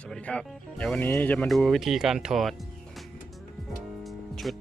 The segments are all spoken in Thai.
สวัสดีครับ เดี๋ยววันนี้จะมาดูวิธีการถอด ชุด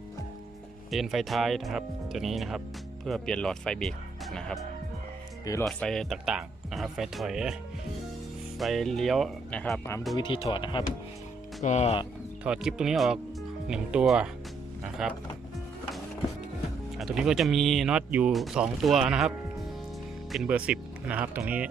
เลนไฟท้ายนะครับ ตัวนี้นะครับเพื่อเปลี่ยนหลอดไฟเบรกนะครับ หรือหลอดไฟต่างๆนะครับ ไฟถอยไฟเลี้ยวนะครับมาดูวิธีถอดนะครับ ก็ถอดกิ๊บตรงนี้ออกหนึ่งตัวนะครับตัวนี้ก็จะมีน็อตอยู่ 2 ตัวนะครับ เป็นเบอร์ 10 นะครับ ตรงนี้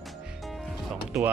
2 ตัว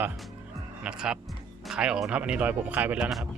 นะครับ คลายออกนะครับ อันนี้รอยผมคลายไปแล้วนะครับ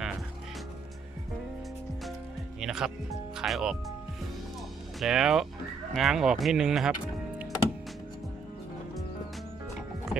อ่านี่นะครับคลายออก แล้วง้างออกนิดนึงนะครับ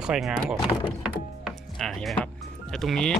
ค่อยๆง้างออกอ่าเห็นไหมครับแต่ตรงนี้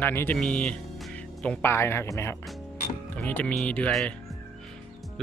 ด้านนี้จะมีตรงปลายนะครับเห็นไหมครับ ตรงนี้จะมีเดือย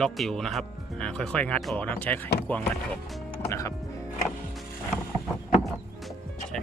ล็อกอยู่นะครับอ่าค่อยๆ งัดออกนะครับ ใช้ไขควงงัดออกนะครับ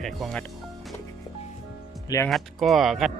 ไขควงงัดเรียงงัดก็งัด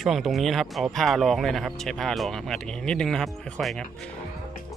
ช่วงตรงนี้นะครับ เอาผ้ารองเลยนะครับ ใช้ผ้ารองนะครับงัดอย่างนี้นิดนึงนะครับ ค่อยๆงัด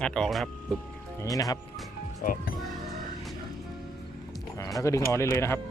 งัดออกนะครับปึ๊บอย่างนี้นะครับออกแล้วก็ดึงออกได้เลยนะครับ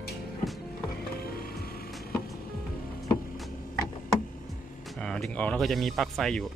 ดึงออกแล้วก็จะมีปลั๊กไฟอยู่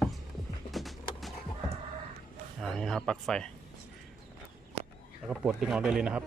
อ่านี่นะครับปลั๊กไฟ แล้วก็ปลดดึงออกได้เลยนะครับ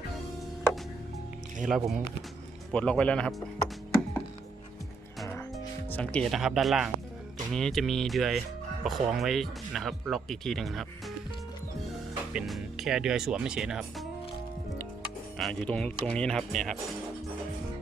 นี่เราผมปลดล็อกไว้แล้วนะครับสังเกตนะครับด้านล่าง ตรงนี้จะมีเดือยประคองไว้นะครับ ล็อกอีกทีหนึ่งนะครับ เป็นแค่เดือยสวมไม่เฉยนะครับอ่าอยู่ตรงตรงนี้นะครับเนี่ยครับ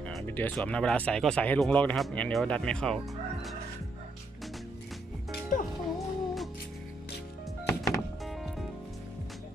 อ่าเป็นเดือยสวมนะเวลาใส่ก็ใส่ให้ลงล็อกนะครับงั้นเดี๋ยวดัดไม่เข้า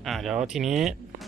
อ่าเดี๋ยวทีนี้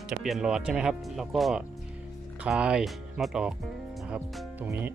จะเปลี่ยนหลอดใช่ไหมครับ แล้วก็ คลายน็อตออกนะครับ ตรงนี้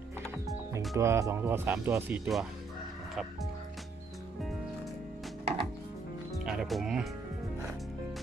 1 ตัว 2 ตัว 3 ตัว 4 ตัวครับอ่าเดี๋ยวผม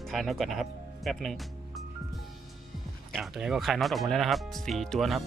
คลายน็อตก่อนนะครับ แป๊บหนึ่งอ่าตัวนี้ก็คลายน็อตออกมาแล้วนะครับ 4 ตัวนะครับ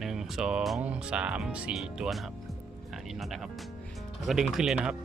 1 2 3 4 ตัวนะครับอ่านี่น็อตนะครับแล้วก็ดึงขึ้นเลยนะครับ